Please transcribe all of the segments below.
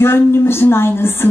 gönlümüzün aynası.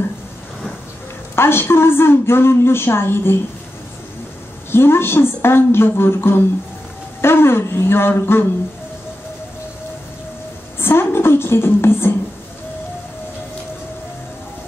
Aşkımızın gönüllü şahidi. Yemişiz onca vurgun, ömür yorgun. Sen mi bekledin bizi?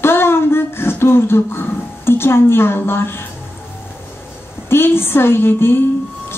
Dolandık durduk dikenli yollar. Dil söyledi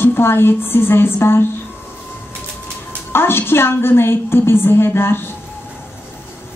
kifayetsiz ezber. Aşk yangını etti bizi heder.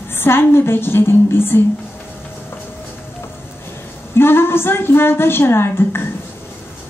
Sen mi bekledin bizi? Yolumuza yoldaş arardık.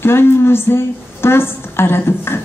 Gönlümüze dost aradık.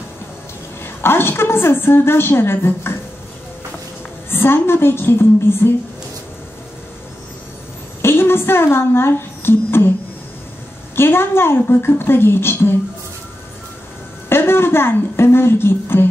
Aşkımıza sırdaş aradık. Sen mi bekledin bizi? Elimizde olanlar gitti. Gelenler bakıp da geçti. Ömürden ömür gitti.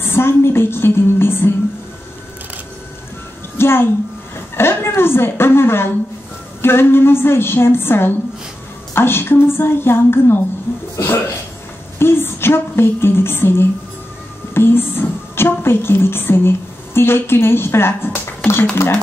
Sen mi bekledin bizi? Gel, ömrümüze ömür ol, gönlümüze şems ol, aşkımıza yangın ol. Biz çok bekledik seni, biz çok bekledik seni. Dilek Güneş Berat. Teşekkürler.